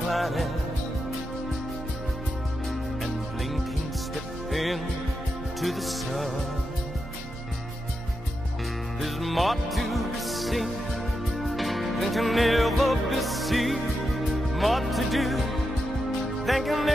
planet and blinking step into the sun. There's more to be seen than can ever be seen, more to do than can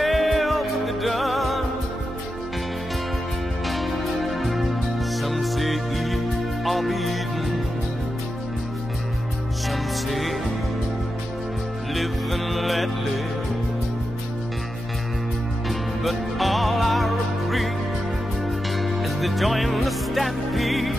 to join the stampede.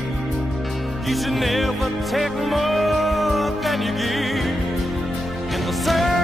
You should never take more than you give in the circle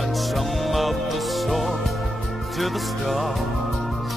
and some of us soar to the stars,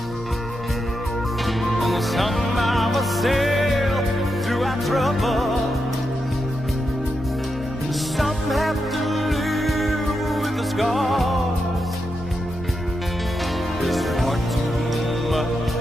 and some of us sail through our trouble. Some have to live with the scars. There's far too much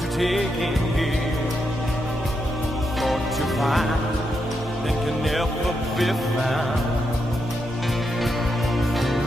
to take in here, or to find that can never be found.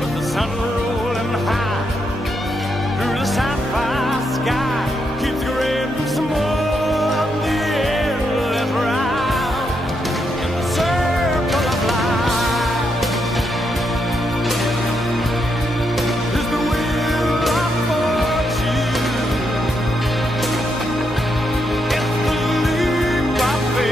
But the sun rose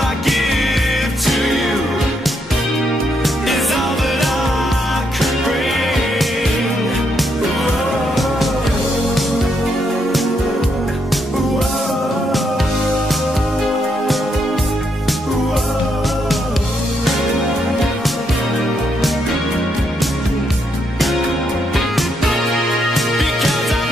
aqui.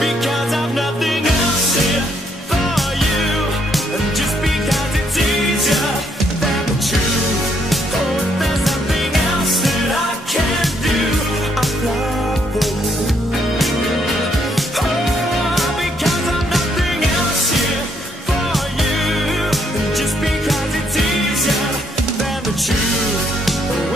Because